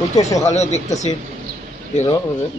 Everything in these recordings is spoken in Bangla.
ওই তো সকালে দেখতেছি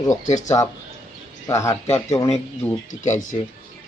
রক্তের চাপ তা হাঁটতে হাঁটতে অনেক দূর থেকে আইসে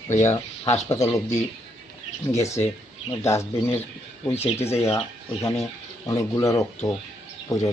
হইয়া হাসপাতাল অবধি গেছে ডাস্টবিনের ওই সাইডে যাইয়া ওইখানে অনেকগুলো রক্ত পড়ে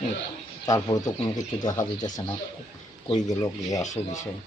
উম, তারপরে তো কোনো কিছু দেখা দিতেছে না কই গেল গিয়ে আসো বিষয়।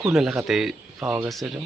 কোন এলাকাতে পাওয়া গেছে এটা?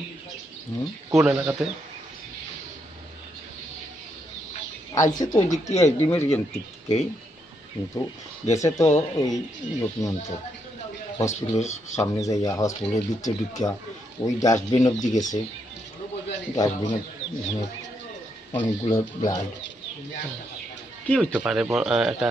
কোন এলাকাতে? আইসে তো ওই দিক থেকে ডিমের দিক থেকেই কিন্তু গেছে তো ওই লোকনিয়ন্ত্র হসপিটালের সামনে যাইয়া হসপিটালের ভিতরে ঢুকিয়া ওই ডাস্টবিন অব্দি গেছে। ডাস্টবিনের অনেকগুলো ব্লাড কি হইতে পারে একটা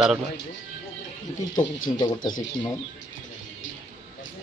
ধারণা? এটাই তো চিন্তা করতেছি কোনো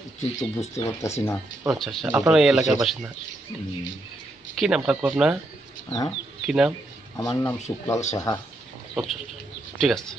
কিছুই তো বুঝতে পারতেছি না। আচ্ছা আচ্ছা আপনার এই এলাকার বাসিন্দা? কি নাম কাকু আপনার? হ্যাঁ? কি নাম? আমার নাম শুক্লাল সাহা। ঠিক আছে।